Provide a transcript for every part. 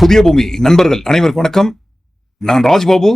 புதிய பூமி. நண்பர்கள் அனைவருக்கும் வணக்கம். நான் ராஜ்பாபு.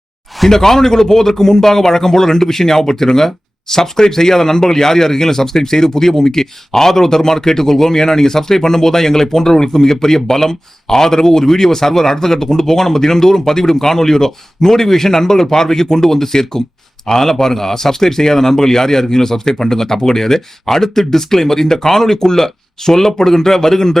இந்த காணொலிக்குள்ள போவதற்கு முன்பாக வழக்கம் போல ரெண்டு விஷயம் ஞாபகப்படுத்திடுங்க. சப்ஸ்கிரைப் செய்யாத நண்பர்கள் யார் யார் இருக்கீங்களோ சப்ஸ்கிரைப் செய்து புதிய பூமிக்கு ஆதரவு தருமாறு கேட்டுக்கொள்கிறோம். ஏன்னா நீங்க சப்ஸ்கிரைப் பண்ணும்போது தான் எங்களை போன்றவர்களுக்கு மிகப்பெரிய பலம் ஆதரவு ஒரு வீடியோவை சர்வர் அடுத்த கட்ட கொண்டு போக நம்ம தினந்தோறும் பதிவிடும் காணொலியோட நோட்டிபிகேஷன் நண்பர்கள் பார்வைக்கு கொண்டு வந்து சேர்க்கும். அதெல்லாம் பாருங்க சப்ஸ்கிரைப் செய்யாத நண்பர்கள் யார் யார் இருக்கீங்களோ சப்ஸ்கிரைப் பண்ணுங்க தப்பு கிடையாது. அடுத்து டிஸ்க்ளைமர் இந்த காணொலிக்குள்ள சொல்லப்படுகின்ற வருகின்ற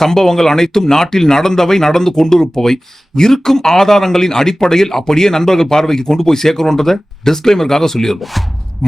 சம்பவங்கள் அனைத்தும் நாட்டில் நடந்தவை நடந்து கொண்டிருப்பவை. இருக்கும் ஆதாரங்களின் அடிப்படையில் அப்படியே நண்பர்கள் பார்வைக்கு கொண்டு போய் சேர்க்கிறோன்றத டிஸ்க்ளைமருக்காக சொல்லியிருக்கோம்.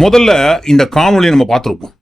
முதல்ல இந்த காணொலியை நம்ம பார்த்திருப்போம்.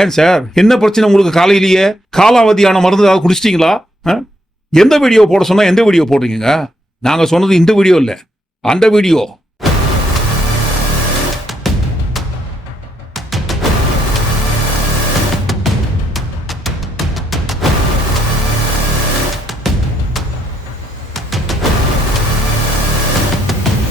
ஏன் சார்? என்ன பிரச்சனை உங்களுக்கு காலையிலேயே? காலாவதியான மருந்து ஏதாவது குடிச்சிட்டீங்களா? எந்த வீடியோ போட சொன்னா எந்த வீடியோ போடுறீங்க? நாங்க சொன்னது இந்த வீடியோ இல்ல. அந்த வீடியோ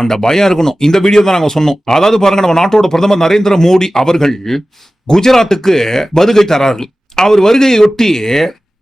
அந்த பயம் இருக்கணும். இந்த வீடியோ தான் நாங்க சொன்னோம். அதாவது பாருங்க நம்ம நாட்டோட பிரதமர் நரேந்திர மோடி அவர்கள் குஜராத்துக்கு வருகை தரார்கள். அவர் வருகையொட்டி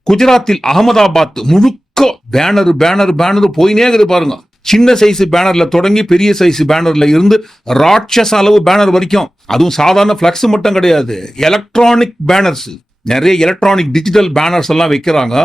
குஜராத்தில் அகமதாபாத் முழுக்க பேனர் பேனர் பேனர் போயினே இருக்குது பாருங்க. சின்ன சைஸ் பேனர்ல தொடங்கி பெரிய சைஸ் பேனர்ல இருந்து ராட்சச அளவு பேனர் வரைக்கும். அதுவும் சாதாரண பிளக்ஸ் மட்டும் கிடையாது. எலக்ட்ரானிக் பேனர்ஸ் நிறைய எலக்ட்ரானிக் டிஜிட்டல் பேனர்ஸ் எல்லாம் வைக்கிறாங்க.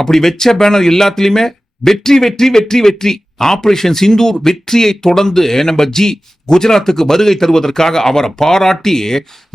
அப்படி வச்ச பேனர் எல்லாத்துலயுமே வெற்றி வெற்றி வெற்றி வெற்றி. ஆபரேஷன் சிந்தூர் வெற்றியை தொடர்ந்து நம்ம ஜி குஜராத்துக்கு வருகை தருவதற்காக அவரை பாராட்டி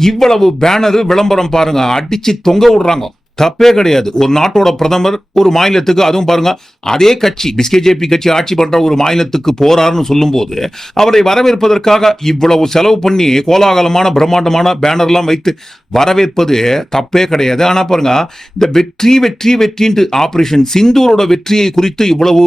இவ்வளவு பேனர் விளம்பரம் பாருங்க அடிச்சு தொங்க விடுறாங்க. தப்பே கிடையாது. ஒரு நாட்டோட பிரதமர் ஒரு மாநிலத்துக்கு அதுவும் பாருங்க அதே கட்சி பிஸ்கேஜேபி கட்சி ஆட்சி பண்ற ஒரு மாநிலத்துக்கு போறாருன்னு சொல்லும்போது அவரை வரவேற்பதற்காக இவ்வளவு செலவு பண்ணி கோலாகலமான பிரம்மாண்டமான பேனர்லாம் வைத்து வரவேற்பது தப்பே கிடையாது. ஆனா பாருங்க இந்த வெற்றி வெற்றி வெற்றின்ட்டு ஆபரேஷன் சிந்தூரோட வெற்றியை குறித்து இவ்வளவு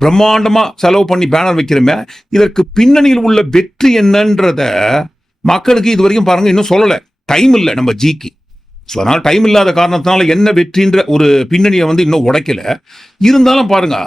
பிரம்மாண்டமா செலவு பண்ணி பேனர் வைக்கிறோமே இதற்கு பின்னணியில் உள்ள வெற்றி என்னன்றத மக்களுக்கு இது வரைக்கும் பாருங்க இன்னும் சொல்லலை. டைம் இல்லை நம்ம ஜிக்கு. ஸோ அதனால டைம் இல்லாத காரணத்தினால என்ன வெற்றின்ற ஒரு பின்னணியை வந்து இன்னும் உடைக்கல. இருந்தாலும் பாருங்க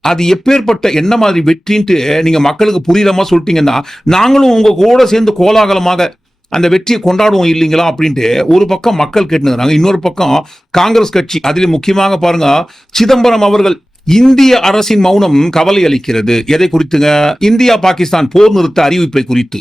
அது எப்பேற்பட்ட என்ன மாதிரி வெற்றின்ட்டு நீங்க மக்களுக்கு புரியுதமா சொல்லிட்டீங்கன்னா நாங்களும் உங்க கூட சேர்ந்து கோலாகலமாக அந்த வெற்றியை கொண்டாடுவோம் இல்லைங்களா அப்படின்ட்டு ஒரு பக்கம் மக்கள் கேட்டுக்கிறாங்க இன்னொரு பக்கம் காங்கிரஸ் கட்சி அதில் முக்கியமாக பாருங்க சிதம்பரம் அவர்கள் இந்திய அரசின் மௌனம் கவலை அளிக்கிறது. எதை குறித்துங்க? இந்தியா பாகிஸ்தான் போர் நிறுத்த அறிவிப்பை குறித்து.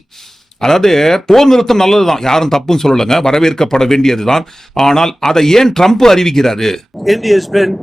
அதாவது போர் நிறுத்தம் நல்லதுதான். யாரும் தப்புன்னு சொல்லலைங்க. வரவேற்கப்பட வேண்டியதுதான். ஆனால் அதை ஏன் ட்ரம்ப் அறிவிக்கிறாரு? India's been,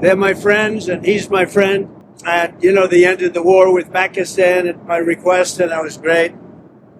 they're my friends and he's my friend. And, you know, they ended the war with Pakistan at my request and that was great.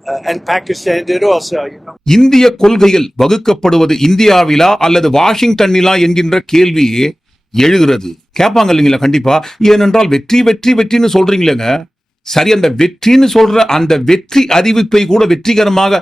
Uh. இந்திய கொள்கைகள் வகுக்கப்படுவது இந்தியாவிலா அல்லது வாஷிங்டனிலா என்கின்ற கேள்வி எழுகிறது. கேட்பாங்க இல்லைங்களா? கண்டிப்பா. ஏனென்றால் வெற்றி வெற்றி வெற்றின்னு சொல்றீங்களேங்க. சரி அந்த வெற்றின்னு சொல்ற அந்த வெற்றி அறிவிப்பை கூட வெற்றிகரமாக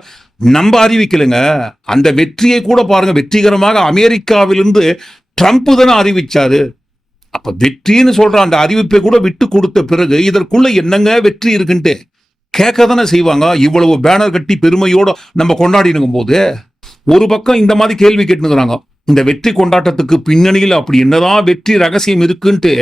நம்ம அறிவிக்கலைங்க. அந்த வெற்றியை கூட பாருங்க வெற்றிகரமாக அமெரிக்காவிலிருந்து ட்ரம்ப் தானே அறிவிச்சாரு. அப்ப வெற்றின்னு சொல்ற அந்த அறிவிப்பை கூட விட்டு கொடுத்த பிறகு இதற்குள்ள என்னங்க வெற்றி இருக்குன்ட்டு கேட்க தானே செய்வாங்க. இவ்வளவு பேனர் கட்டி பெருமையோட நம்ம கொண்டாடினுங்கும் போது ஒரு பக்கம் இந்த மாதிரி கேள்வி கேட்டுக்கிறாங்க இந்த வெற்றி கொண்டாட்டத்துக்கு பின்னணியில் அப்படி என்னதான் வெற்றி ரகசியம் இருக்குன்ட்டு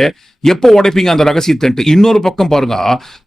எப்போ உடைப்பீங்க அந்த ரகசியத்தை இன்னொரு பக்கம் பாருங்க.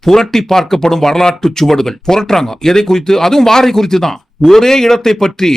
புரட்டி பார்க்கப்படும் வரலாற்று சுவடுகள். புரட்டுறாங்க. எதை குறித்து? அதுவும் வாரை குறித்து தான் ஒரே இடத்தை பற்றி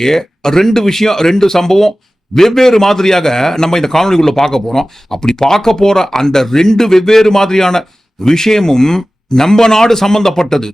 ரெண்டு விஷயம் ரெண்டு சம்பவம் வெவ்வேறு மாதிரியாக நம்ம இந்த காணொலிக்குள்ள பார்க்க போறோம். அப்படி பார்க்க போற அந்த ரெண்டு வெவ்வேறு மாதிரியான விஷயமும் நம்ம நாடு சம்பந்தப்பட்டது.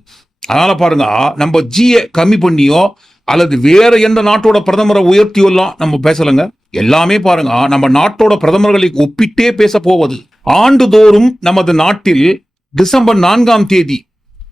அதனால பாருங்க நம்ம ஜியை கம்மி பண்ணியோ அல்லது வேற எந்த நாட்டோட பிரதமரை உயர்த்தியோ எல்லாம் நம்ம பேசலைங்க. எல்லாமே பாருங்க. நம்ம நாட்டோட பிரதமர்களை ஒப்பிட்டே பேச போவது. ஆண்டுதோறும் நமது நாட்டில் டிசம்பர் நான்காம் தேதி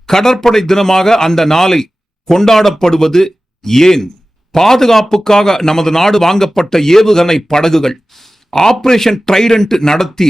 கடற்படை தினமாக அந்த நாளை கொண்டாடப்படுவது ஏன்? பாதுகாப்புக்காக நமது நாடு வாங்கப்பட்ட ஏவுகணை படகுகள் ஆபரேஷன் ட்ரைடன்ட் நடத்தி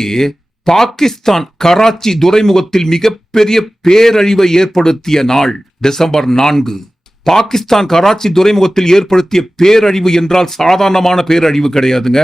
பாகிஸ்தான் கராச்சி துறைமுகத்தில் மிகப்பெரிய பேரழிவை ஏற்படுத்திய நாள் டிசம்பர் நான்கு. பாகிஸ்தான் கராச்சி துறைமுகத்தில் ஏற்படுத்திய பேரழிவு என்றால் சாதாரணமான பேரழிவு கிடையாதுங்க.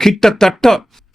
கிட்டத்தட்ட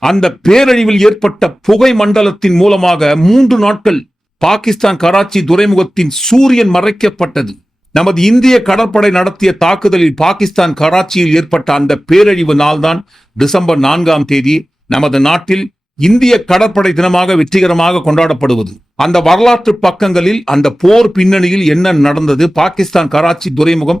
அந்த பேரழிவில் ஏற்பட்ட புகை மண்டலத்தின் மூலமாக மூன்று நாட்கள் பாகிஸ்தான் கராச்சி துறைமுகத்தின் சூரியன் மறைக்கப்பட்டது. நமது இந்திய கடற்படை நடத்திய தாக்குதலில் பாகிஸ்தான் கராச்சியில் ஏற்பட்ட அந்த பேரழிவு நாள்தான் டிசம்பர் நான்காம் தேதி. நமது நாட்டில் இந்திய கடற்படை தினமாக வெற்றிகரமாக கொண்டாடப்படுவது. அந்த வரலாற்று பக்கங்களில் அந்த போர் பின்னணியில் என்ன நடந்தது பாகிஸ்தான் கராச்சி துறைமுகம்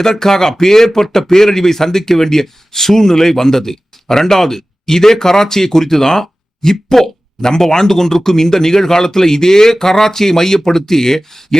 எதற்காக அப்பேற்பட்ட பேரழிவை சந்திக்க வேண்டிய சூழ்நிலை வந்தது. இரண்டாவது இதே கராச்சியை குறித்து தான் இப்போ நம்ம வாழ்ந்து கொண்டிருக்கும் இந்த நிகழ்காலத்தில் இதே கராச்சியை மையப்படுத்தி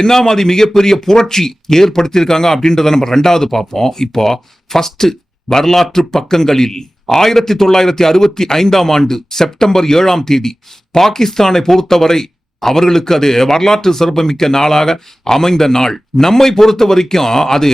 என்ன மாதிரி மிகப்பெரிய புரட்சி ஏற்படுத்தியிருக்காங்க அப்படின்றத நம்ம ரெண்டாவது பார்ப்போம். இப்போ ஃபஸ்ட்டு வரலாற்று பக்கங்களில் ஆயிரத்தி தொள்ளாயிரத்தி அறுபத்தி ஐந்தாம் ஆண்டு செப்டம்பர் ஏழாம் தேதி பாகிஸ்தானை பொறுத்தவரை அவர்களுக்கு அது வரலாற்று சிறப்புமிக்க நாளாக அமைந்த நாள். நம்மை பொறுத்த வரைக்கும் அது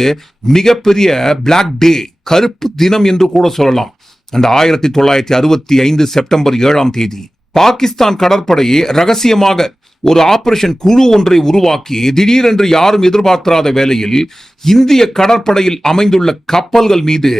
மிகப்பெரிய பிளாக் டே கருப்பு தினம் என்று கூட சொல்லலாம். அந்த ஆயிரத்தி தொள்ளாயிரத்தி அறுபத்தி ஐந்து செப்டம்பர் ஏழாம் தேதி பாகிஸ்தான் கடற்படையை ரகசியமாக ஒரு ஆபரேஷன் குழு ஒன்றை உருவாக்கி திடீரென்று யாரும் எதிர்பார்த்திராத வேளையில் இந்திய கடற்படையில் அமைந்துள்ள கப்பல்கள் மீது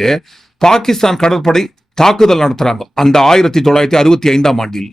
பாகிஸ்தான் கடற்படை தாக்குதல் நடத்துறாங்க. அந்த ஆயிரத்தி தொள்ளாயிரத்தி அறுபத்தி ஐந்தாம் ஆண்டில்.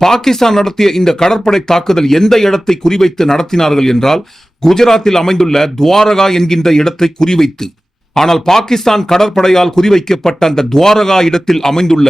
பாகிஸ்தான் நடத்திய இந்த கடற்படை தாக்குதல் எந்த இடத்தை குறிவைத்து நடத்தினார்கள் என்றால் குஜராத்தில் அமைந்துள்ள துவாரகா என்கின்ற இடத்தை குறிவைத்து. ஆனால் பாகிஸ்தான் கடற்படையால் குறிவைக்கப்பட்ட அந்த துவாரகா இடத்தில் அமைந்துள்ள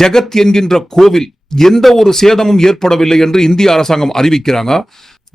ஜெகத் என்கின்ற கோவில் எந்த ஒரு சேதமும் ஏற்படவில்லை என்று இந்திய அரசாங்கம் அறிவிக்கிறாங்க.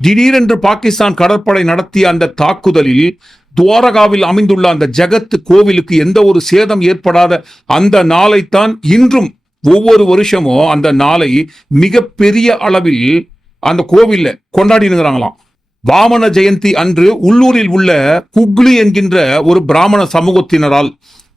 திடீரென்று பாகிஸ்தான் கடற்படை நடத்திய அந்த தாக்குதலில் துவாரகாவில் அமைந்துள்ள அந்த ஜெகத் கோவிலுக்கு எந்த ஒரு சேதம் ஏற்படாத அந்த நாளைத்தான் இன்றும் ஒவ்வொரு வருஷமும் அந்த நாளை மிகப்பெரிய அளவில் அந்த கோவில்ல கொண்டாடினுங்கிறாங்களாம். வாமன ஜெயந்தி அன்று உள்ளூரில் உள்ள குக்லி என்கின்ற ஒரு பிராமண சமூகத்தினரால்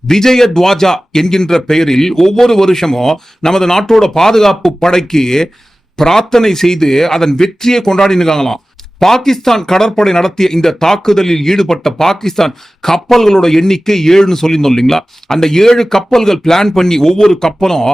விஜய துவாஜா என்கின்ற பெயரில் ஒவ்வொரு வருஷமும் நமது நாட்டோட பாதுகாப்பு படைக்கு பிரார்த்தனை செய்து அதன் வெற்றியை கொண்டாடினுக்காங்களாம் பாகிஸ்தான் கடற்படை நடத்திய இந்த தாக்குதலில் ஈடுபட்ட பாகிஸ்தான் கப்பல்களோட எண்ணிக்கை ஏழுன்னு சொல்லியிருந்தோம் இல்லைங்களா? அந்த ஏழு கப்பல்கள் பிளான் பண்ணி ஒவ்வொரு கப்பலும்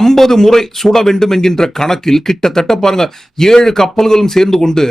ஐம்பது முறை சுட வேண்டும் என்கின்ற கணக்கில் கிட்டத்தட்ட பாருங்க ஏழு கப்பல்களும் சேர்ந்து கொண்டு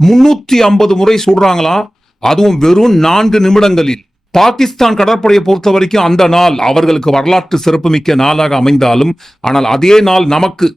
முன்னூத்தி ஐம்பது முறை சுடுறாங்களாம். அதுவும் வெறும் நான்கு நிமிடங்களில். பாகிஸ்தான் கடற்படையை பொறுத்த வரைக்கும் அந்த நாள் அவர்களுக்கு வரலாற்று சிறப்புமிக்க நாளாக அமைந்தாலும் ஆனால் அதே நாள் நமக்கு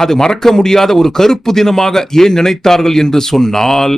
அது மறக்க முடியாத ஒரு கருப்பு தினமாக ஏன் நினைத்தார்கள் என்று சொன்னால்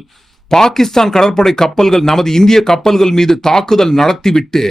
பாகிஸ்தான் கடற்படை கப்பல்கள் நமது இந்திய கப்பல்கள் மீது தாக்குதல் நடத்திவிட்டு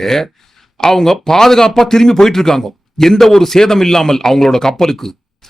அவங்க பாதுகாப்பாக திரும்பி போயிட்டு இருக்காங்க எந்த ஒரு சேதம் இல்லாமல் அவங்களோட கப்பலுக்கு.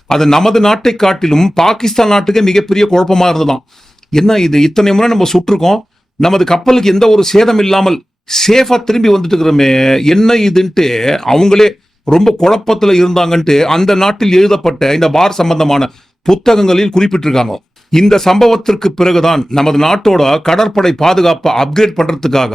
அது நமது நாட்டை காட்டிலும் பாகிஸ்தான் நாட்டுக்கே மிகப்பெரிய குழப்பமாக இருந்ததாம். என்ன இது? இத்தனை முறை நம்ம சுட்டிருக்கோம். நமது கப்பலுக்கு எந்த ஒரு சேதம் இல்லாமல் சேஃபாக திரும்பி வந்துட்டு இருக்கிறோமே. என்ன இதுன்ட்டு அவங்களே ரொம்ப குழப்பத்தில் இருந்தாங்கன்ட்டு அந்த நாட்டில் எழுதப்பட்ட இந்த பார் சம்பந்தமான புத்தகங்களில் குறிப்பிட்டிருக்காங்க. இந்த சம்பவத்திற்கு பிறகுதான் நமது நாட்டோட கடற்படை பாதுகாப்பை அப்கிரேட் பண்றதுக்காக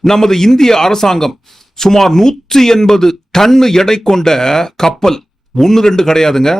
நமது இந்திய அரசாங்கம் சுமார் நூற்றி எண்பது டன் எடை கொண்ட கப்பல் ஒன்று ரெண்டு கிடையாதுங்க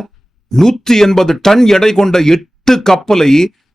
நூற்றி எண்பது டன் எடை கொண்ட எட்டு கப்பலை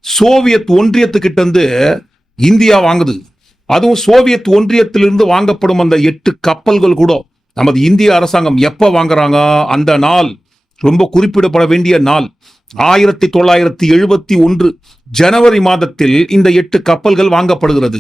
சோவியத் ஒன்றியத்துக்கிட்ட இருந்து இந்தியா வாங்குது. அதுவும் சோவியத் ஒன்றியத்திலிருந்து வாங்கப்படும் அந்த எட்டு கப்பல்கள் கூட நமது இந்திய அரசாங்கம் எப்போ வாங்குறாங்க? அந்த நாள் ரொம்ப குறிப்பிடப்பட வேண்டிய நாள். ஆயிரத்தி தொள்ளாயிரத்தி எழுபத்தி ஒன்று ஜனவரி மாதத்தில் இந்த எட்டு கப்பல்கள் வாங்கப்படுகிறது.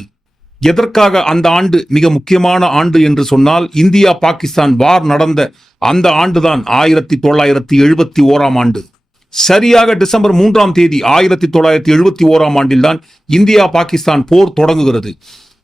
எதற்காக அந்த ஆண்டு மிக முக்கியமான ஆண்டு என்று சொன்னால் இந்தியா பாகிஸ்தான் வார் நடந்த அந்த ஆண்டுதான் ஆயிரத்தி தொள்ளாயிரத்தி எழுபத்தி ஓராம் ஆண்டு. சரியாக டிசம்பர் மூன்றாம் தேதி ஆயிரத்தி தொள்ளாயிரத்தி எழுபத்தி ஓராம் ஆண்டில்தான் இந்தியா பாகிஸ்தான் போர் தொடங்குகிறது.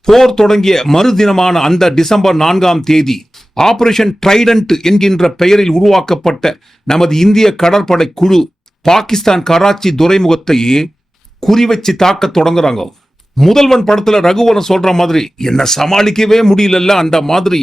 போர் தொடங்கிய மறுதினமான அந்த டிசம்பர் நான்காம் தேதி ஆபரேஷன் ட்ரைடன்ட் என்கின்ற பெயரில் உருவாக்கப்பட்ட நமது இந்திய கடற்படை குழு பாகிஸ்தான் கராச்சி துறைமுகத்தை குறிவச்சு தாக்க தொடங்குறாங்க. முதல்வன் படத்துல ரகுவரன் சொல்ற மாதிரி என்ன சமாளிக்கவே முடியலல்ல. அந்த மாதிரி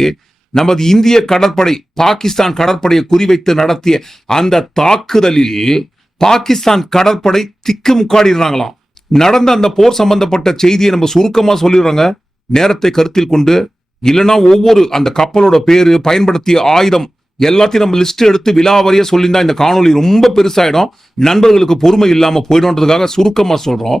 நமது இந்திய கடற்படை பாகிஸ்தான் கடற்படையை குறிவைத்து நடத்திய அந்த தாக்குதலில் பாகிஸ்தான் கடற்படை திக்கு முக்காடிடுறாங்களாம் நடந்த அந்த போர் சம்பந்தப்பட்ட செய்தியை நம்ம சுருக்கமாக சொல்லிடுறோங்க. நேரத்தை கருத்தில் கொண்டு இல்லைன்னா ஒவ்வொரு அந்த கப்பலோட பேர் பயன்படுத்திய ஆயுதம் எல்லாத்தையும் நம்ம லிஸ்ட் எடுத்து விலாவரியா சொல்லியிருந்தா இந்த காணொளி ரொம்ப பெருசாயிடும். நண்பர்களுக்கு பொறுமை இல்லாமல் போயிடும்ன்றதுக்காக சுருக்கமாக சொல்கிறோம்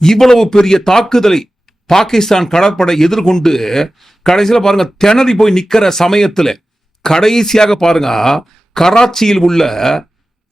இவ்வளவு பெரிய தாக்குதலை பாகிஸ்தான் கடற்படை எதிர்கொண்டு கடைசியில் பாருங்க திணறி போய் நிற்கிற சமயத்தில் கடைசியாக பாருங்க கராச்சியில் உள்ள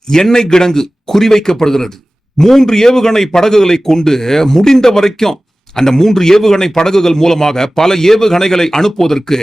எண்ணெய் கிடங்கு குறிவைக்கப்படுகிறது. மூன்று ஏவுகணை படகுகளை கொண்டு முடிந்த வரைக்கும் அந்த மூன்று ஏவுகணை படகுகள் மூலமாக பல ஏவுகணைகளை அனுப்புவதற்கு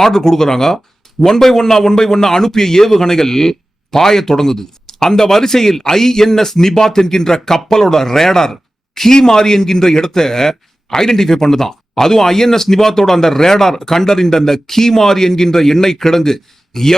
ஆர்டர் கொடுக்குறாங்க. ஒன் பை ஒன்னா ஒன் பை ஒன்னா அனுப்பிய ஏவுகணைகள் பாயத் தொடங்குது. அந்த வரிசையில் ஐஎன்எஸ் நிபாத் என்கின்ற கப்பலோட ரேடார் கீமாரி என்கின்ற இடத்தை ஐடென்டிஃபை பண்ணுதான். அதுவும் ஐஎன்எஸ் நிபாத்தோட அந்த ரேடார் கண்டறிந்த அந்த கீமாரி என்கின்ற எண்ணெய் கிடங்கு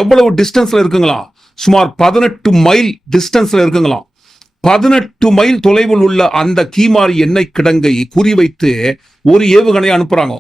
எவ்வளவு டிஸ்டன்ஸ்ல இருக்குங்களா சுமார் பதினெட்டு மைல் டிஸ்டன்ஸ்ல இருக்குங்களாம். பதினெட்டு மைல் தொலைவில் உள்ள அந்த கீமாரி எண்ணெய் கிடங்கை குறிவைத்து ஒரு ஏவுகணை அனுப்புறாங்க.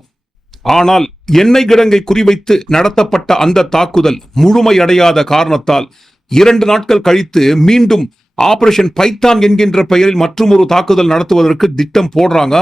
ஆனால் எண்ணெய் கிடங்கை குறிவைத்து நடத்தப்பட்ட அந்த தாக்குதல் முழுமையடையாத காரணத்தால் இரண்டு நாட்கள் கழித்து மீண்டும் ஆபரேஷன் பைத்தான் என்கின்ற பெயரில் மற்றும் ஒரு தாக்குதல் நடத்துவதற்கு திட்டம் போடுறாங்க.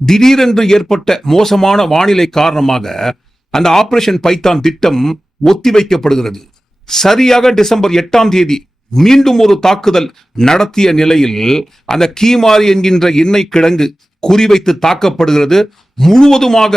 திடீரென்று ஏற்பட்ட மோசமான வானிலை காரணமாக அந்த ஆபரேஷன் பைத்தான் திட்டம் ஒத்திவைக்கப்படுகிறது. சரியாக டிசம்பர் எட்டாம் தேதி மீண்டும் ஒரு தாக்குதல் நடத்திய நிலையில் அந்த கீமாரி என்கின்ற எண்ணெய் கிடங்கு குறிவைத்து தாக்கப்படுகிறது. முழுவதுமாக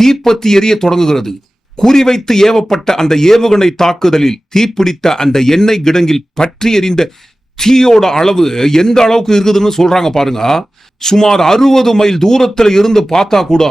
தீப்பத்தி எரிய தொடங்குகிறது. குறிவைத்து ஏவப்பட்ட அந்த ஏவுகணை தாக்குதலில் தீப்பிடித்த அந்த எண்ணெய் கிடங்கில் பற்றி எறிந்த தீயோட அளவு எந்த அளவுக்கு இருக்குதுன்னு சொல்றாங்க பாருங்க. சுமார் அறுபது மைல் தூரத்துல இருந்து பார்த்தா கூட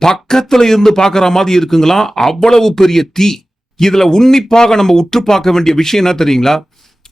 பக்கத்துல இருந்து பார்க்குற மாதிரி இருக்குங்களா? அவ்வளவு பெரிய தீ. இதுல உன்னிப்பாக நம்ம உற்று பார்க்க வேண்டிய விஷயம் என்ன தெரியுங்களா?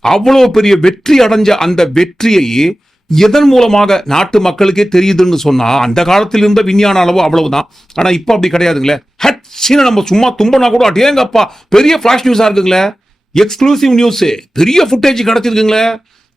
அவ்வளவு பெரிய வெற்றி அடைஞ்ச அந்த வெற்றியை எதன் மூலமாக நாட்டு மக்களுக்கே தெரியுதுன்னு சொன்னா அந்த காலத்தில் இருந்த விஞ்ஞான அளவு அவ்வளவுதான். ஆனா இப்போ அப்படி கிடையாதுங்களே. ஹட்சின நம்ம சும்மா தும்பனா கூட அடேங்கப்பா பெரிய ஃபிளாஷ் நியூஸா இருக்குங்களே. எக்ஸ்க்ளூசிவ் நியூஸ் பெரிய ஃபுட்டேஜ் கிடைச்சிருக்குங்களே.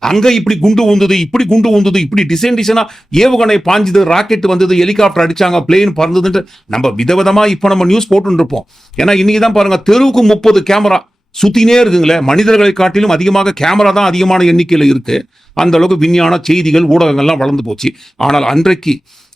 அங்க இப்படி குண்டு ஊந்துது இப்படி குண்டு ஊந்துது இப்படி டிசைன் டிசைனா ஏவுகணை பாஞ்சுது ராக்கெட் வந்தது ஹெலிகாப்டர் அடிச்சாங்க பிளேன் பறந்ததுன்ட்டு நம்ம விதவிதமா இப்போ நம்ம நியூஸ் போட்டுட்டு இருப்போம். ஏன்னா இன்னைக்கு தான் பாருங்க தெருவுக்கு முப்பது கேமரா சுத்தினே இருக்குங்களே. மனிதர்களை காட்டிலும் அதிகமாக கேமரா தான் அதிகமான எண்ணிக்கையில் இருக்கு. அந்த அளவுக்கு விஞ்ஞான செய்திகள் ஊடகங்கள்லாம் வளர்ந்து போச்சு. ஆனால் அன்றைக்கு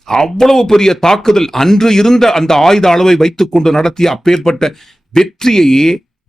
அவ்வளவு பெரிய தாக்குதல் அன்று இருந்த அந்த ஆயுத அளவை வைத்துக்கொண்டு நடத்திய அப்பேற்பட்ட வெற்றியை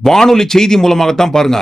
வானொலி செய்தி மூலமாகத்தான் பாருங்க.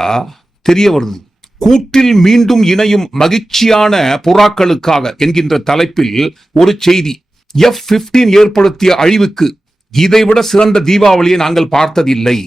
தெரிய வருது. கூட்டில் மீண்டும் இணையும் மகிழ்ச்சியான புறாக்களுக்காக என்கின்ற தலைப்பில் ஒரு செய்தி. எஃப் 15 ஏற்படுத்திய அழிவுக்கு இதைவிட சிறந்த தீபாவளியை நாங்கள் பார்த்ததில்லை.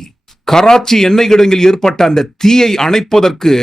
கராச்சி எண்ணெய் கிடங்கில் ஏற்பட்ட அந்த தீயை அணைப்பதற்கு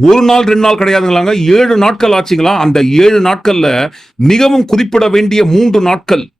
ஒரு நாள் ரெண்டு நாள் கிடையாதுங்களாங்க. ஏழு நாட்கள் ஆச்சுங்களா? அந்த ஏழு நாட்கள்ல மிகவும் குறிப்பிட வேண்டிய மூன்று நாட்கள்.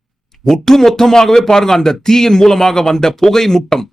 ஒட்டு மொத்தமாகவே பாருங்க அந்த தீயின் மூலமாக வந்த புகை மூட்டம்.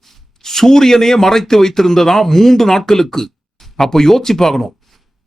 சூரியனையே மறைத்து வைத்திருந்ததா மூன்று நாட்களுக்கு. அப்போ யோசிச்சு பார்க்கணும்.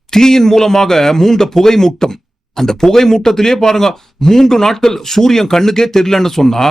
தீயின் மூலமாக மூண்ட புகை மூட்டம். அந்த புகை மூட்டத்திலேயே பாருங்க மூன்று நாட்கள் சூரியன் கண்ணுக்கே தெரியலன்னு சொன்னா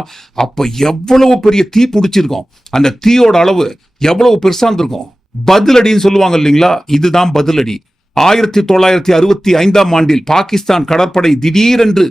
அப்ப எவ்வளவு பெரிய தீ பிடிச்சிருக்கும். அந்த தீயோட அளவு எவ்வளவு பெருசா இருந்திருக்கும். பதிலடின்னு சொல்லுவாங்க இல்லைங்களா? இதுதான் பதிலடி. ஆயிரத்தி தொள்ளாயிரத்தி அறுபத்தி ஐந்தாம் ஆண்டில் பாகிஸ்தான் கடற்படை திடீரென்று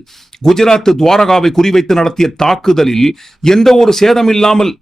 குஜராத் துவாரகாவை குறிவைத்து நடத்திய தாக்குதலில் எந்த ஒரு சேதம் இல்லாமல்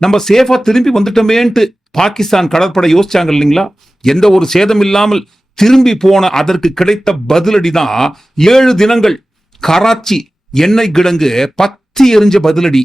நம்ம சேஃபா திரும்பி வந்துட்டோமேன்ட்டு பாகிஸ்தான் கடற்படை யோசிச்சாங்க இல்லைங்களா? எந்த ஒரு சேதம் இல்லாமல் திரும்பி போன அதற்கு கிடைத்த பதிலடி தான் ஏழு தினங்கள். கராச்சி எண்ணெய் கிடங்கு பத்தி எரிஞ்ச பதிலடி.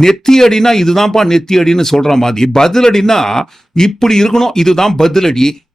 நெத்தி அடினா இதுதான்ப்பா நெத்தி அடின்னு சொல்ற மாதிரி. பதிலடினா இப்படி இருக்கணும் இதுதான் பதிலடி.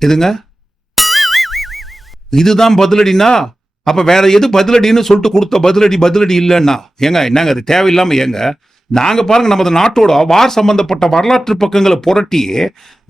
எதுங்க? இதுதான் பதிலடினா? அப்ப வேற எது பதிலடின்னு சொல்லிட்டு கொடுத்த பதிலடி பதிலடி இல்லைன்னா? ஏங்க என்னங்க அது? தேவையில்லாம ஏங்க? நாங்கள் பாருங்க நமது நாட்டோட வார் சம்பந்தப்பட்ட வரலாற்று பக்கங்களை புரட்டி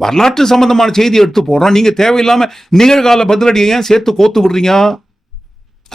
வரலாற்று சம்பந்தமான செய்தி எடுத்து போடுறோம். நீங்கள் தேவையில்லாமல் நிகழ்கால பதிலடியை ஏன் சேர்த்து கோத்து விடுறீங்க?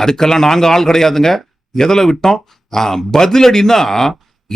அதுக்கெல்லாம் நாங்கள் ஆள் கிடையாதுங்க. எதில் விட்டோம்? பதிலடினா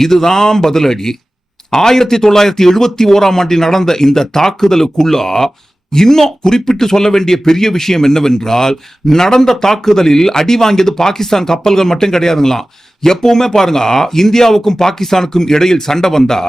இதுதான் பதிலடி. ஆயிரத்தி தொள்ளாயிரத்தி எழுபத்தி ஓராம் ஆண்டில் நடந்த இந்த தாக்குதலுக்குள்ள இன்னும் குறிப்பிட்டு சொல்ல வேண்டிய பெரிய விஷயம் என்னவென்றால் நடந்த தாக்குதலில் அடி வாங்கியது பாகிஸ்தான் கப்பல்கள் மட்டும் கிடையாதுங்களாம் எப்பவுமே பாருங்க இந்தியாவுக்கும் பாகிஸ்தானுக்கும் இடையில் சண்டை வந்தா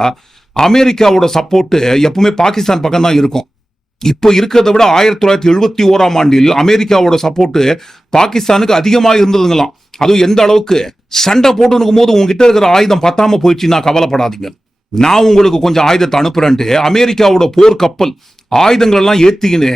அமெரிக்காவோட சப்போர்ட்டு எப்பவுமே பாகிஸ்தான் பக்கம் தான் இருக்கும். இப்போ இருக்கிறத விட ஆயிரத்தி தொள்ளாயிரத்தி எழுபத்தி ஓராம் ஆண்டில் அமெரிக்காவோட சப்போர்ட்டு பாகிஸ்தானுக்கு அதிகமாக இருந்ததுங்களாம். அதுவும் எந்த அளவுக்கு? சண்டை போட்டுனுக்கும் போது உங்ககிட்ட இருக்கிற ஆயுதம் பத்தாம போயிடுச்சுன்னா கவலைப்படாதீங்க. நான் உங்களுக்கு கொஞ்சம் ஆயுதத்தை அனுப்புறேன்ட்டு அமெரிக்காவோட போர் கப்பல் ஆயுதங்கள் எல்லாம் ஏத்திக்கின்னு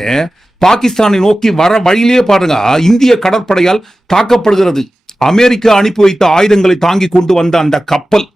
பாகிஸ்தானை நோக்கி வர வழியிலே பாருங்க இந்திய கடற்படையால் தாக்கப்படுகிறது. அமெரிக்கா அனுப்பி வைத்த ஆயுதங்களை தாங்கி கொண்டு வந்த அந்த கப்பல்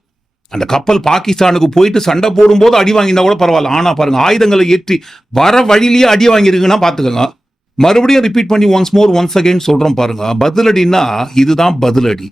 அந்த கப்பல் பாகிஸ்தானுக்கு போயிட்டு சண்டை போடும்போது அடி வாங்கினா கூட பரவாயில்ல. ஆனால் பாருங்க ஆயுதங்களை ஏற்றி வர வழியிலேயே அடி வாங்கியிருக்குன்னா பார்த்துக்கோங்க. மறுபடியும் ரிப்பீட் பண்ணி ஒன்ஸ் மோர் ஒன்ஸ் அகைன் சொல்கிறோம் பாருங்க. பதிலடின்னா இதுதான் பதிலடி.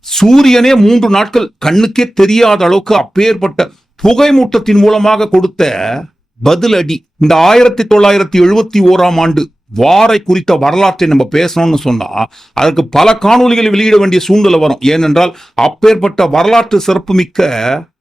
சூரியனே மூன்று நாட்கள் கண்ணுக்கே தெரியாத அளவுக்கு அப்பேற்பட்ட புகை மூட்டத்தின் மூலமாக கொடுத்த பதிலடி. இந்த ஆயிரத்தி தொள்ளாயிரத்தி எழுபத்தி ஓராம் ஆண்டு வாரை குறித்த வரலாற்றை நம்ம பேசணும்னு சொன்னா அதற்கு பல காணொளிகளை வெளியிட வேண்டிய சூழ்நிலை வரும். ஏனென்றால் அப்பேற்பட்ட வரலாற்று சிறப்புமிக்க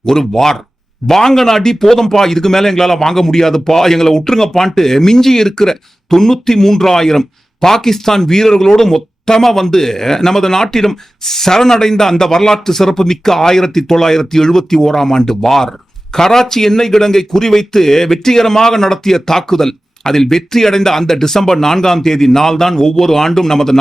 ஒரு வார். வாங்க அடி போதும்பா இதுக்கு மேல எங்களால வாங்க முடியாதுப்பா எங்களை விட்டுருங்கப்பான்ட்டு மிஞ்சி இருக்கிற தொண்ணூத்தி மூன்றாயிரம் பாகிஸ்தான் வீரர்களோடு மொத்தமாக வந்து நமது நாட்டிடம் சரணடைந்த அந்த வரலாற்று சிறப்பு மிக்க ஆயிரத்தி தொள்ளாயிரத்தி எழுபத்தி ஓராம் ஆண்டு வார். கராச்சி எண்ணெய் கிடங்கை குறிவைத்து வெற்றிகரமாக நடத்திய தாக்குதல். அதில் வெற்றி அடைந்த அந்த டிசம்பர் நான்காம் தேதி நாள்தான் ஒவ்வொரு ஆண்டும் நமது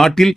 நாட்டில்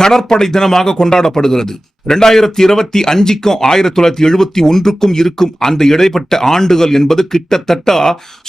கடற்படை தினமாக கொண்டாடப்படுகிறது. ரெண்டாயிரத்தி இருபத்தி அஞ்சுக்கும் ஆயிரத்தி தொள்ளாயிரத்தி எழுபத்தி ஒன்றுக்கும் இருக்கும் அந்த இடைப்பட்ட ஆண்டுகள் என்பது கிட்டத்தட்ட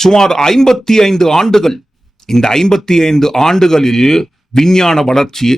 சுமார் ஐம்பத்தி ஐந்து ஆண்டுகள். இந்த ஐம்பத்தி ஐந்து ஆண்டுகளில் விஞ்ஞான வளர்ச்சி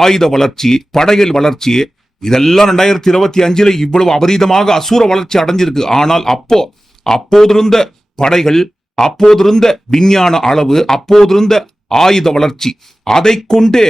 ஆயுத வளர்ச்சி படையல் வளர்ச்சி இதெல்லாம் ரெண்டாயிரத்தி இருபத்தி அஞ்சுல இவ்வளவு அபரீதமாக அசூர வளர்ச்சி அடைஞ்சிருக்கு. ஆனால் அப்போ அப்போதிருந்த படைகள் அப்போதிருந்த விஞ்ஞான அளவு அப்போதிருந்த ஆயுத வளர்ச்சி அதை கொண்டே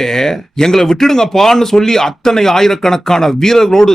எங்களை விட்டுடுங்கப்பான்னு சொல்லி அத்தனை ஆயிரக்கணக்கான வீரர்களோடு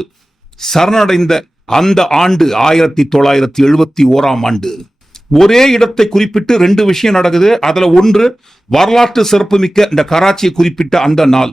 சரணடைந்த அந்த ஆண்டு ஆயிரத்தி தொள்ளாயிரத்தி எழுபத்தி ஓராம் ஆண்டு. ஒரே இடத்தை குறிப்பிட்டு ரெண்டு விஷயம் நடக்குது. அதுல ஒன்று வரலாற்று சிறப்புமிக்க இந்த கராச்சியை குறிப்பிட்ட அந்த நாள்.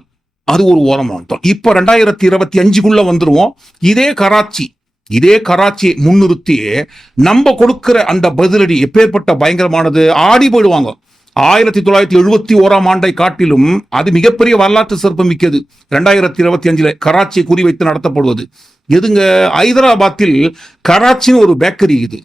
அது ஒரு ஓரமான அர்த்தம் இப்போ ரெண்டாயிரத்தி இருபத்தி அஞ்சுக்குள்ள வந்துருவோம். இதே கராச்சி இதே கராச்சியை முன்னிறுத்தி நம்ம கொடுக்கிற அந்த பதிலடி எப்பேற்பட்ட பயங்கரமானது? ஆடி போயிடுவாங்க. ஆயிரத்தி தொள்ளாயிரத்தி எழுபத்தி ஓராம் ஆண்டை காட்டிலும் அது மிகப்பெரிய வரலாற்று சிறப்பு மிக்கது. ரெண்டாயிரத்தி இருபத்தி அஞ்சில் கராச்சியை குறிவைத்து நடத்தப்படுவது. எதுங்க? ஹைதராபாத்தில் கராச்சின்னு ஒரு பேக்கரி இது.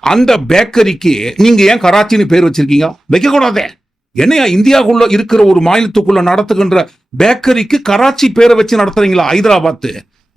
அந்த பேக்கரிக்கு நீங்க ஏன் கராச்சின்னு பேர் வச்சிருக்கீங்க? வைக்கக்கூடாதே. என்னையா இந்தியாவுக்குள்ள இருக்கிற ஒரு மாநிலத்துக்குள்ள நடத்துகின்ற பேக்கரிக்கு கராச்சி பேரை வச்சு நடத்துறீங்களா ஹைதராபாத்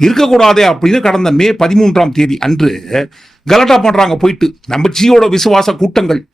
இருக்கக்கூடாதே அப்படின்னு கடந்த மே பதிமூன்றாம் தேதி அன்று கலட்டா பண்றாங்க போயிட்டு. நம்ம ஜியோட விசுவாச கூட்டங்கள்.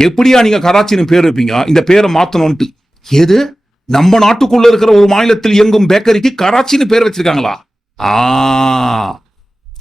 எப்படியா நீங்க கராச்சின்னு பேர் வைப்பீங்க? இந்த பேரை மாத்தணும்ட்டு எது? நம்ம நாட்டுக்குள்ள இருக்கிற ஒரு மாநிலத்தில் இயங்கும் பேக்கரிக்கு கராச்சின்னு பேர் வச்சிருக்காங்களா? ஆ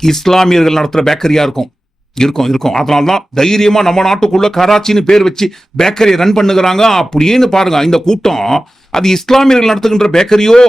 இஸ்லாமியர்கள் நடத்துற பேக்கரியா இருக்கும். இருக்கும் இருக்கும். அதனால தான் தைரியமாக நம்ம நாட்டுக்குள்ள கராச்சின்னு பேர் வச்சு பேக்கரியை ரன் பண்ணுகிறாங்க அப்படின்னு பாருங்க. இந்த கூட்டம் அது இஸ்லாமியர்கள் நடத்துகின்ற பேக்கரியோ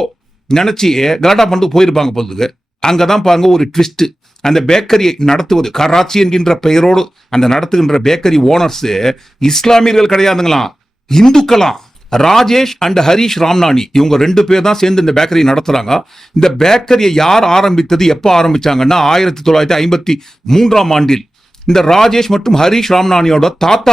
நினச்சி கலாட்டா பண்ணிட்டு போயிருப்பாங்க பொழுதுக்கு அங்கதான் பாருங்க ஒரு ட்விஸ்ட்டு அந்த பேக்கரியை நடத்துவது கராச்சி என்கின்ற பெயரோடு அந்த நடத்துகின்ற பேக்கரி ஓனர்ஸு இஸ்லாமியர்கள் கிடையாதுங்களாம் இந்துக்களாம் ராஜேஷ் அண்ட் ஹரிஷ் ராம்நாணி இவங்க ரெண்டு பேர் தான் சேர்ந்து இந்த பேக்கரி நடத்துகிறாங்க இந்த பேக்கரியை யார் ஆரம்பித்தது எப்போ ஆரம்பிச்சாங்கன்னா ஆயிரத்தி தொள்ளாயிரத்தி ஐம்பத்தி மூன்றாம் ஆண்டில். இந்த ராஜேஷ் மற்றும் ஹரிஷ் ராம்நானியோட தாத்தா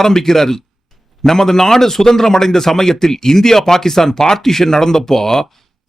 ஆரம்பிக்கிறாரு நமது நாடு சுதந்திரம் அடைந்த சமயத்தில் இந்தியா பாகிஸ்தான் பார்ட்டிஷன் நடந்தப்போ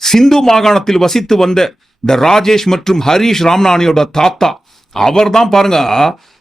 சிந்து மாகாணத்தில் வசித்து வந்த இந்த ராஜேஷ் மற்றும் ஹரிஷ் ராம்நாணியோட தாத்தா அவர் தான் பாருங்க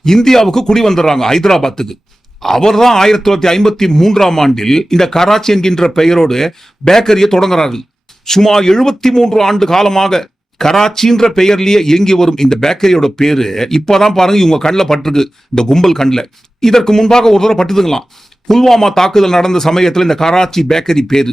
இந்தியாவுக்கு குடி வந்துடுறாங்க ஹைதராபாத்துக்கு. அவர் தான் ஆயிரத்தி தொள்ளாயிரத்தி ஐம்பத்தி மூன்றாம் ஆண்டில் இந்த கராச்சி என்கின்ற பெயரோடு பேக்கரியை தொடங்குறாரு சுமார் எழுபத்தி மூன்று ஆண்டு காலமாக கராச்சின்ற பெயர்லயே இயங்கி வரும் இந்த பேக்கரியோட பேரு இப்பதான் பாருங்க இவங்க கண்ணில் பட்டிருக்கு இந்த கும்பல் கண்ணில் இதற்கு முன்பாக ஒரு தடவை பட்டுதுங்களாம். புல்வாமா தாக்குதல் நடந்த சமயத்தில் இந்த கராச்சி பேக்கரி பேரு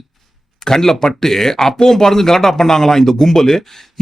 கண்ணில் பட்டு அப்பவும் பாருங்க கலட்டா பண்ணாங்களாம் இந்த கும்பல்.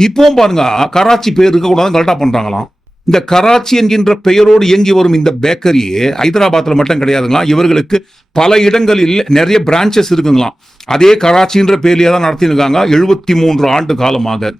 இப்பவும் பாருங்க கராச்சி பேர் இருக்கக்கூடாது கலட்டா பண்றாங்களாம். இந்த கராச்சி என்கின்ற பெயரோடு இயங்கி வரும் இந்த பேக்கரி ஹைதராபாத்தில் மட்டும் கிடையாதுங்களாம். இவர்களுக்கு பல இடங்களில் நிறைய பிரான்ச்சஸ் இருக்குங்களாம். அதே கராச்சின்ற பேர்லேயே தான் நடத்திருக்காங்க. எழுபத்தி மூன்று ஆண்டு காலமாக.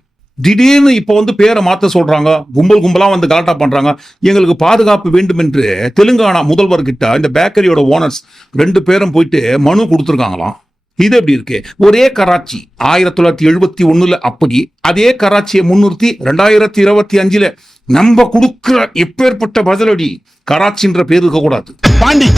திடீர்னு இப்போ வந்து பேரை மாத்த சொல்றாங்க. கும்பல் கும்பலா வந்து கலாட்டா பண்றாங்க. எங்களுக்கு பாதுகாப்பு வேண்டும் என்று தெலுங்கானா முதல்வர்கிட்ட இந்த பேக்கரியோட ஓனர்ஸ் ரெண்டு பேரும் போயிட்டு மனு கொடுத்துருக்காங்களாம். இது எப்படி இருக்கு? ஒரே கராச்சி. ஆயிரத்தி தொள்ளாயிரத்தி எழுபத்தி ஒண்ணுல அப்படி அதே கராச்சியை முன்னிறுத்தி ரெண்டாயிரத்தி இருபத்தி அஞ்சுல நம்ம கொடுக்கிற எப்பேற்பட்ட பதிலடி கராச்சின்ற பேர் இருக்கக்கூடாது பாண்டி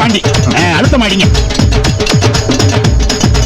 பாண்டி. அடுத்த மாடிங்க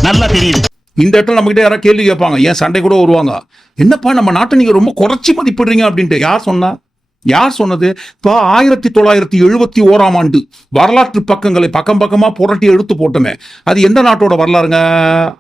நல்லா தெரியுது. இந்த இடத்துல நம்மகிட்ட யாராவது கேள்வி கேட்பாங்க. ஏன் சண்டை கூட வருவாங்க? என்னப்பா நம்ம நாட்டை நீங்கள் ரொம்ப குறைச்சி மதிப்பிடுறீங்க அப்படின்ட்டு. யார் சொன்னா? யார் சொன்னது? இப்போ ஆயிரத்தி தொள்ளாயிரத்தி எழுபத்தி ஓராம் ஆண்டு வரலாற்று பக்கங்களை பக்கம் பக்கமாக புரட்டி எடுத்து போட்டோமே. அது எந்த நாட்டோட வரலாறுங்க?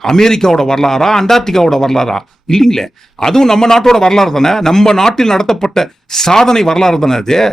அமெரிக்காவோட வரலாறா? அண்டார்டிகாவோட வரலாறா? இல்லைங்களே. அதுவும் நம்ம நாட்டோட வரலாறு தானே? நம்ம நாட்டில் நடத்தப்பட்ட சாதனை வரலாறு தானே அது?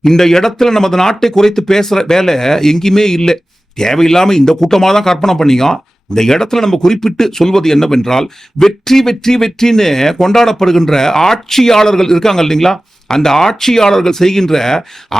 இந்த இடத்துல நமது நாட்டை குறைத்து பேசுகிற வேலை எங்கேயுமே இல்லை. தேவையில்லாமல் இந்த கூட்டமாக தான் கற்பனை பண்ணிக்கோ இந்த இடத்துல நம்ம குறிப்பிட்டு சொல்வது என்னவென்றால் வெற்றி வெற்றி வெற்றின்னு கொண்டாடப்படுகின்ற ஆட்சியாளர்கள் இருக்காங்க இல்லைங்களா? அந்த ஆட்சியாளர்கள் செய்கின்ற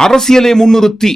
அரசியலை முன்னிறுத்தி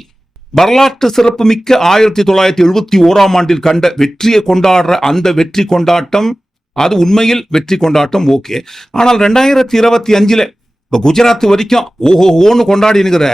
வரலாற்று சிறப்புமிக்க ஆயிரத்தி தொள்ளாயிரத்தி எழுபத்தி ஓராம் ஆண்டில் கண்ட வெற்றியை கொண்டாடுற அந்த வெற்றி கொண்டாட்டம் அது உண்மையில் வெற்றி கொண்டாட்டம் ஓகே. ஆனால் ரெண்டாயிரத்தி இருபத்தி அஞ்சில் இப்போ குஜராத் வரைக்கும் ஓஹோ ஓன்னு கொண்டாடினுங்கிற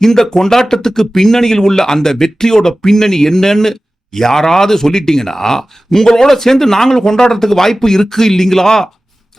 இந்த கொண்டாட்டத்துக்கு பின்னணியில் உள்ள அந்த வெற்றியோட பின்னணி என்னன்னு யாராவது சொல்லிட்டீங்கன்னா உங்களோட சேர்ந்து நாங்களும் கொண்டாடுறதுக்கு வாய்ப்பு இருக்கு இல்லைங்களா?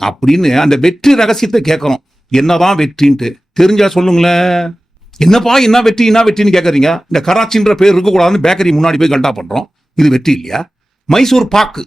அப்படின்னு அந்த வெற்றி ரகசியத்தை கேட்குறோம். என்னதான் வெற்றின்ட்டு. தெரிஞ்சா சொல்லுங்களேன். என்னப்பா என்ன வெற்றி என்ன வெற்றின்னு கேட்குறீங்க? இந்த கராச்சின்ற பேர் இருக்கக்கூடாதுன்னு பேக்கரி முன்னாடி போய் கண்டா பண்ணுறோம் இது வெற்றி இல்லையா? மைசூர் பாக்கு.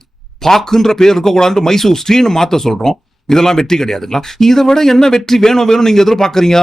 பாக்குன்ற பேர் இருக்கக்கூடாதுன்னு மைசூர் ஸ்ரீன்னு மாற்ற சொல்கிறோம் இதெல்லாம் வெற்றி கிடையாதுங்களா? இதை விட என்ன வெற்றி வேணும் வேணும் நீங்கள் எதிர்பார்க்குறீங்க?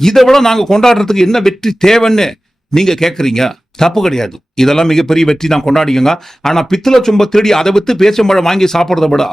இதை விட நாங்கள் கொண்டாடுறதுக்கு என்ன வெற்றி தேவைன்னு நீங்கள் கேட்குறீங்க? தப்பு கிடையாது. இதெல்லாம் மிகப்பெரிய வெற்றி தான் கொண்டாடிக்கோங்க. ஆனால் பித்தளை சொம்ப திருடி அதை வித்து பேச்சம்பழம் வாங்கி சாப்பிட்றத விட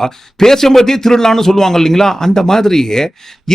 பேச்சம்பழத்தையே திருடலான்னு சொல்லுவாங்க இல்லைங்களா? அந்த மாதிரி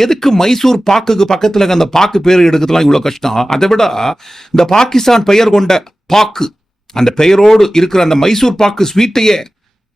எதுக்கு மைசூர் பாக்குக்கு பக்கத்தில் இருக்க அந்த பாக்கு பேர் எடுக்கிறதுலாம் இவ்வளோ கஷ்டம்? அதை விட இந்த பாகிஸ்தான் பெயர் கொண்ட பாக்கு அந்த பெயரோடு இருக்கிற அந்த மைசூர் பாக்கு ஸ்வீட்டையே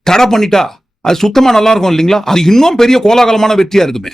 தடை பண்ணிட்டா அது சுத்தமாக நல்லா இருக்கும் இல்லைங்களா? அது இன்னும் பெரிய கோலாகலமான வெற்றியாக இருக்குமே.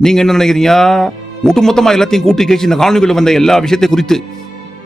நீங்கள் என்ன நினைக்கிறீங்க? ஒட்டுமொத்தமாக எல்லாத்தையும் கூட்டி கேச்சு இந்த காணொலிகளில் வந்த எல்லா விஷயத்தை குறித்து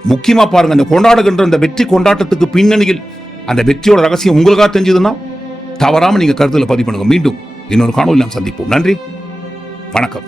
முக்கியமா பாருங்க அந்த கொண்டாடுகின்ற அந்த வெற்றி கொண்டாட்டத்துக்கு பின்னணியில் அந்த வெற்றியோட ரகசியம் உங்களுக்காக தெரிஞ்சதுன்னா தவறாம நீங்க கருத்துல பதிவு பண்ணுங்க. மீண்டும் இன்னொரு காணொலி நாம் சந்திப்போம். நன்றி. வணக்கம்.